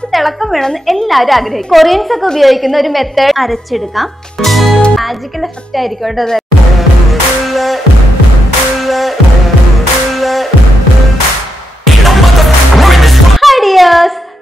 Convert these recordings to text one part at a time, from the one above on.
കുറച്ച് തിളക്കം വേണമെന്ന് എല്ലാവരും ആഗ്രഹിക്കും. കൊറിയൻസ് ഒക്കെ ഉപയോഗിക്കുന്ന ഒരു മെത്തേഡ് അരച്ചെടുക്കാം. മാജിക്കൽ എഫക്റ്റ് ആയിരിക്കും കേട്ടോ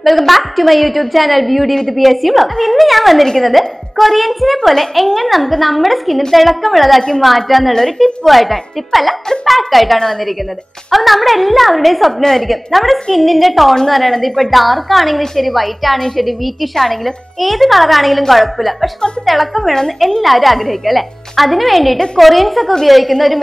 welcome back to my YouTube channel beauty with P S C blog ഇന്ന് ഞാൻ വന്നിരിക്കുന്നത് കൊറിയൻസിനെ പോലെ എങ്ങനെ നമുക്ക് നമ്മുടെ സ്കിന്ന് തിളക്കമുള്ളതാക്കി മാറ്റാന്നുള്ള ഒരു ടിപ്പുമായിട്ടാണ് ടിപ്പല്ല ഒരു പാക്ക് ആയിട്ടാണ് വന്നിരിക്കുന്നത്. അപ്പൊ നമ്മുടെ എല്ലാവരുടെയും സ്വപ്നമായിരിക്കും. നമ്മുടെ സ്കിന്നിന്റെ ടോൺ എന്ന് പറയുന്നത് ഇപ്പൊ ഡാർക്ക് ആണെങ്കിലും ശരി വൈറ്റ് ആണെങ്കിലും ശരി വീറ്റിഷ് ആണെങ്കിലും ഏത് കളർ ആണെങ്കിലും കുഴപ്പമില്ല. പക്ഷെ കുറച്ച് തിളക്കം വേണമെന്ന് എല്ലാവരും ആഗ്രഹിക്കും അല്ലെ? അതിന് വേണ്ടിയിട്ട് കൊറിയൻസ് ഒക്കെ ഉപയോഗിക്കുന്ന ഒരു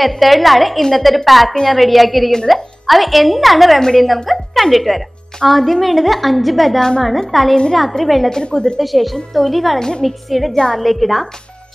മെത്തേഡിലാണ് ഇന്നത്തെ ഒരു പാക്ക് ഞാൻ റെഡിയാക്കിയിരിക്കുന്നത് അത് എന്താണ് റെമഡി നമുക്ക് കണ്ടിട്ട് വരാം. ആദ്യം വേണ്ടത് അഞ്ച് ബദാമാണ്. തലേന്ന് രാത്രി വെള്ളത്തിൽ കുതിർത്ത ശേഷം തൊലി കളഞ്ഞ് മിക്സിയുടെ ജാറിലേക്ക് ഇടാം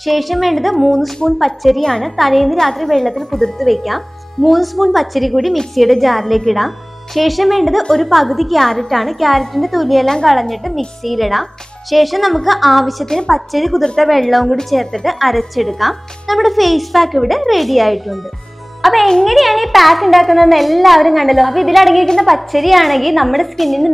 ശേഷം വേണ്ടത് മൂന്ന് സ്പൂൺ പച്ചരിയാണ്. തലേന്ന് രാത്രി വെള്ളത്തിൽ കുതിർത്ത് വെക്കാം. മൂന്ന് സ്പൂൺ പച്ചരി കൂടി മിക്സിയുടെ ജാറിലേക്ക് ഇടാം ശേഷം വേണ്ടത് ഒരു പകുതി ക്യാരറ്റ് ആണ് ക്യാരറ്റിന്റെ തൊലിയെല്ലാം കളഞ്ഞിട്ട് മിക്സിയിലിടാം. ശേഷം നമുക്ക് ആവശ്യത്തിന് പച്ചരി കുതിർത്ത വെള്ളവും കൂടി ചേർത്തിട്ട് അരച്ചെടുക്കാം. നമ്മുടെ ഫേസ് പാക്ക് ഇവിടെ റെഡി ആയിട്ടുണ്ട്. അപ്പൊ എങ്ങനെയാണ് ഈ പാക്ക് ഉണ്ടാക്കുന്നതെന്ന് എല്ലാവരും കണ്ടല്ലോ. അപ്പൊ ഇതിൽ അടങ്ങിയിരിക്കുന്ന പച്ചരി ആണെങ്കിൽ നമ്മുടെ സ്കിന്നിന്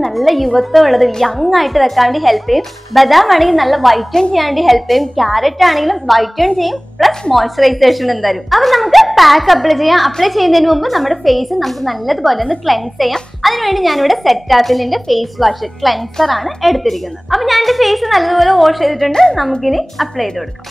നല്ല യുവത്വം ഉള്ളത് യങ് ആയിട്ട് വെക്കാൻ വേണ്ടി ഹെൽപ്പ് ചെയ്യും. ബദാം ആണെങ്കിൽ നല്ല വൈറ്റൺ ചെയ്യാൻ വേണ്ടി ഹെൽപ്പ് ചെയ്യും. ക്യാരറ്റ് ആണെങ്കിലും വൈറ്റൺ ചെയ്യും. പ്ലസ് മോയ്സ്ചറൈസേഷനും തരും. അപ്പൊ നമുക്ക് പാക്ക് അപ്ലൈ ചെയ്യാം. അപ്ലൈ ചെയ്യുന്നതിന് മുമ്പ് നമ്മുടെ ഫേസ് നമുക്ക് നല്ലതുപോലെ ഒന്ന് ക്ലെൻസ് ചെയ്യാം. അതിനുവേണ്ടി ഞാനിവിടെ സെറ്റാഫിലിന്റെ ഫേസ് വാഷ് ക്ലെൻസർ ആണ് എടുത്തിരിക്കുന്നത്. അപ്പൊ ഞാൻ എന്റെ ഫേസ് നല്ലതുപോലെ വാഷ് ചെയ്തിട്ടുണ്ട്. നമുക്കിനി അപ്ലൈ ചെയ്ത് കൊടുക്കാം.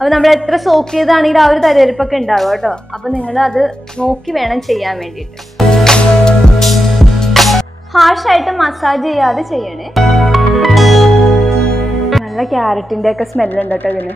അപ്പൊ നമ്മൾ എത്ര സോക്ക് ചെയ്താണെങ്കിൽ ആ ഒരു തരവരിപ്പൊക്കെ ഉണ്ടാവും കേട്ടോ. അപ്പൊ നിങ്ങൾ അത് നോക്കി വേണം ചെയ്യാൻ വേണ്ടിയിട്ട്. ഹാർഷായിട്ട് മസാജ് ചെയ്യാതെ ചെയ്യണേ. നല്ല ക്യാരറ്റിന്റെ ഒക്കെ സ്മെല്ലുണ്ട് കേട്ടോ ഇതിന്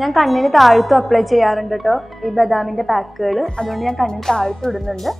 ഞാൻ കണ്ണിന് താഴ്ത്തും അപ്ലൈ ചെയ്യാറുണ്ട് കേട്ടോ. ഈ ബദാമിന്റെ പാക്കുകൾ അതുകൊണ്ട് ഞാൻ കണ്ണിന് താഴ്ത്തും ഇടുന്നുണ്ട്.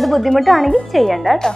അത് ബുദ്ധിമുട്ടാണെങ്കിൽ ചെയ്യണ്ട കേട്ടോ.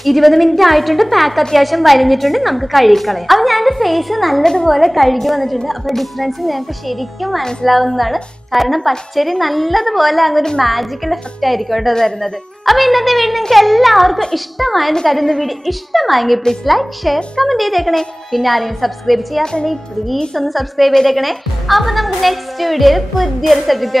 ഇരുപത് മിനിറ്റ് ആയിട്ടുണ്ട്. പാക്ക് അത്യാവശ്യം വലിഞ്ഞിട്ടുണ്ട്. നമുക്ക് കഴുകിക്കളയാം. അപ്പൊ ഞാൻ എന്റെ ഫേസ് നല്ലതുപോലെ കഴുകി വന്നിട്ടുണ്ട്. അപ്പൊ ഡിഫറൻസ് നിങ്ങൾക്ക് ശരിക്കും മനസ്സിലാവുന്നതാണ്. കാരണം പച്ചരി നല്ലതുപോലെ അങ്ങ് ഒരു മാജിക്കൽ എഫക്റ്റ് ആയിരിക്കും കേട്ടോ തരുന്നത്. അപ്പൊ ഇന്നത്തെ വീഡിയോ നിങ്ങൾക്ക് എല്ലാവർക്കും ഇഷ്ടമായെന്ന് കരുതുന്ന വീഡിയോ ഇഷ്ടമായെങ്കിൽ പ്ലീസ് ലൈക്ക് ഷെയർ കമന്റ് ചെയ്തേക്കണേ. പിന്നെ ആരെങ്കിലും സബ്സ്ക്രൈബ് ചെയ്യാത്തുണ്ടെങ്കിൽ പ്ലീസ് ഒന്ന് സബ്സ്ക്രൈബ് ചെയ്തേക്കണേ. അപ്പൊ നമുക്ക് നെക്സ്റ്റ് വീഡിയോയിൽ പുതിയൊരു സബ്ജക്റ്റ്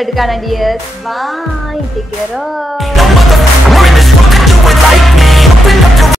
ആയിട്ട് കാണാം ഡിയേഴ്സ് ബൈ ടേക്ക് കെയർ